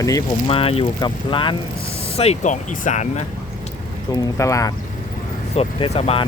วันนี้ผมมาอยู่กับร้านไส้กรอกอีสานนะตรงตลาดสดเทศบาล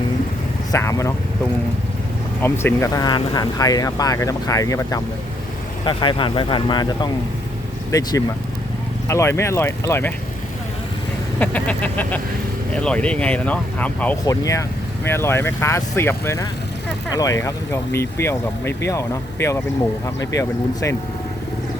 สามอะเนาะตรงออมสินกับทหารอาหารไทยนะครับป้าก็จะมาขายอย่างเงี้ยประจำเลย ถ้าใครผ่านไปผ่านมาจะต้องได้ชิมอะอร่อยไหมอร่อยอร่อยไหมไม่อร่อยได้ยังไงล่ะเนาะถามเผาขนเงี้ยไม่อร่อยไหม่ค้าเสียบเลยนะอร่อยครับท่านผู้ชมมีเปรี้ยวกับไม่เปรี้ยวเนาะเปรี้ยวก็เป็นหมูครับไม่เปรี้ยวเป็นวุ้นเส้น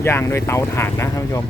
ย่างด้วยเตาถ่านนะท่านผู้ชม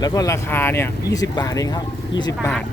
แล้วก็ราคาเนี่ย20 บาทเองครับ 20 บาท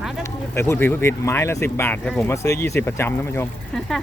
หาตะกี้ไปพูดผิดพูดผิดไม้ละ10 บาทแต่ผมมาซื้อ 20 ประจำท่านผู้ชม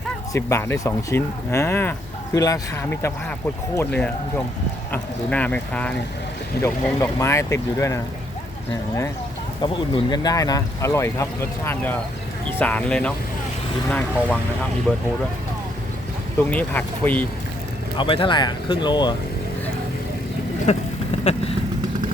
10 บาทได้ 2 ชิ้นอ่าคือราคามิตรภาพโคตรๆเลยอะท่านผู้ชมอะดูหน้าแม่ค้าเนี่ยมีดอกมงดอกไม้ติดอยู่ด้วยนะเห็นไหมก็มาอุดหนุนกันได้นะ อร่อยครับ รสชาติจะอีสานเลยเนาะริมหน้าคอวังนะครับ มีเบอร์โทรด้วย ตรงนี้ผักฟรี เอาไปเท่าไหร่อะ ครึ่งโลเหรอไ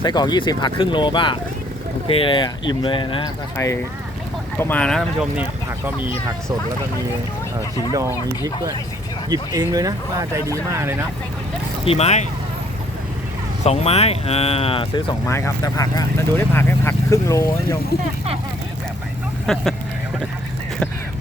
ส้กรอก20ผักครึ่งโลป่ะโอเคเลยอะอิ่มเลยนะถ้าใครก็มานะท่านผู้ชมนี่ผักก็มีผักสดแล้วก็มีเอ่อขิงดองมีพริกด้วยหยิบเองเลยนะป้าใจดีมากเลยนะกี่ไม้สองไม้อ่าซื้อสองไม้ครับ แต่ผักอะดูได้ผักแค่ผักครึ่งโลท่านผู้ชม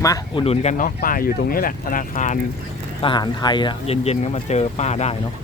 มาอุดหนุนกันเนาะป้าอยู่ตรงนี้แหละธนาคารทหารไทยอะเย็นๆก็มาเจอป้าได้เนาะ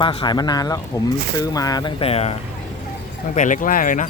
ป้าขายมานานแล้วผมซื้อมาตั้งแต่ ตั้งแต่แรกๆเลยนะ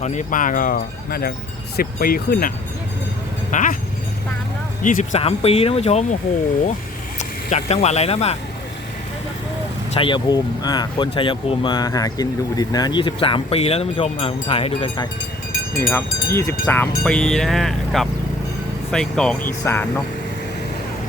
ตอนนี้ป้าก็น่าจะสิบปีขึ้นอะฮะยี่สิบสามปีท่านผู้ชม โอ้โห จากจังหวัดอะไรนะป้าชัยภูมิ อ่า คนชัยภูมิมาหากินดูดิดนะยี่สิบสามปีแล้วท่านผู้ชม อ่าผมถ่ายให้ดูไกลๆนี่ครับยี่สิบสามปีนะฮะ กับไส้กรอกอีสานเนาะ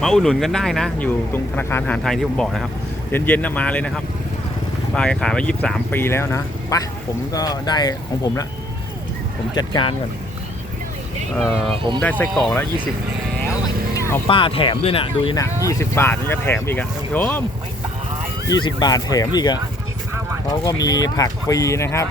มาอุดหนุนกันได้นะ อยู่ตรงธนาคารอาหารไทยที่ผมบอกนะครับ เย็นๆนะมาเลยนะครับ ป้าแกขายมา 23 ปีแล้วนะปะผมก็ได้ของผมละ ผมจัดการก่อน เอ่อ ผมได้ไส้กรอกแล้ว 20 เอาป้าแถมด้วยนะดูนี่นะ20 บาทนี่ก็แถมอีกอะท่านผู้ชม20 บาทแถมอีกอะเขาก็มีผักฟรีนะครับ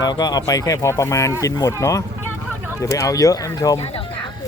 เราก็เอาไปแค่พอประมาณกินหมดเนาะอย่าไปเอาเยอะท่านผู้ชม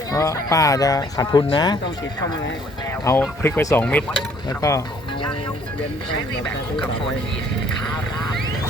เพราะป้าจะขาดทุนนะเข้ามาไงเอาพริกไป 2 เม็ดแล้วก็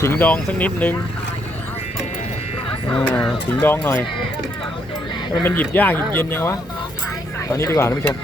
ขิงดองสักนิดนึงอ่าขิงดองหน่อยมันมันหยิบยากหยิบเย็นยังวะ ตอนนี้ดีกว่าท่านผู้ชม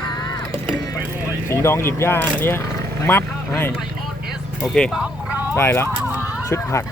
ขิงดองหยิบยากอันนี้มับให้โอเค ได้แล้วชุดผัก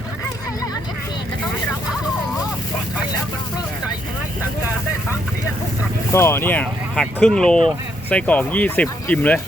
ก็เนี่ยผักครึ่งโลไส้กรอก 20 อิ่มเลย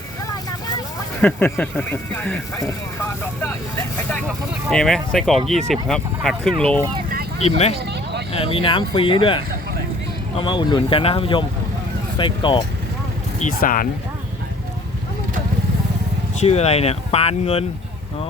เห็นไหมไส้กรอก 20 ครับ ผักครึ่งโล อิ่มไหมมีน้ำฟรีให้ด้วย เอามาอุดหนุนกันนะท่านผู้ชม ไส้กรอกอีสาน ชื่ออะไรเนี่ย ปานเงิน อ๋อ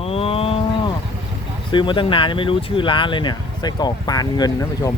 ซื้อมาตั้งนานยังไม่รู้ชื่อร้านเลยเนี่ย ไส้กรอกปานเงินท่านผู้ชม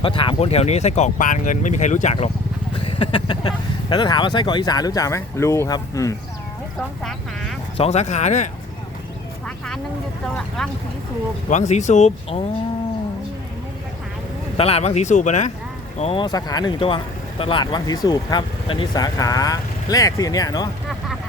เขาถามคนแถวนี้ไส้กรอกปานเงินไม่มีใครรู้จักหรอกแต่ถ้าถามว่าไส้กรอกอีสานรู้จักไหมรู้ครับ อืม มีสองสาขาสองสาขาด้วยสาขาหนึ่งอยู่ตรงรังสีสูบวังสีสูบอ๋อมึงไปขายนู่นตลาดวังสีสูบอะนะนะอ๋อสาขาหนึ่งจังหวัดตลาดวังสีสูบครับอันนี้สาขาแรกสิเนี่ยเนาะ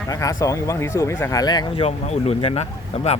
สาขาสองอยู่วังสีสูบนี่สาขาแรกท่านผู้ชมมาอุดหนุนกันนะสำหรับ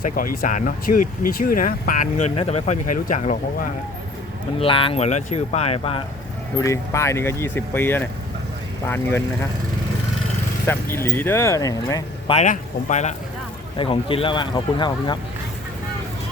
ไส้กรอกอีสานเนาะชื่อมีชื่อนะปานเงินนะแต่ไม่ค่อยมีใครรู้จักหรอกเพราะว่า มันลางหมดแล้วชื่อป้ายป้าดูดิป้ายนี่ก็ 20 ปีแล้วเนี่ยปานเงินนะฮะ แซ่บอีหลีเด้อเนี่ยเห็นไหมไปนะ ผมไปละได้ของกินแล้วว่ะขอบคุณครับขอบคุณครับ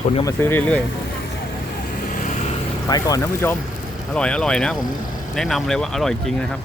คนก็มาซื้อเรื่อยๆ ไปก่อนนะผู้ชม อร่อยอร่อยนะ ผมแนะนำเลยว่าอร่อยจริงนะครับ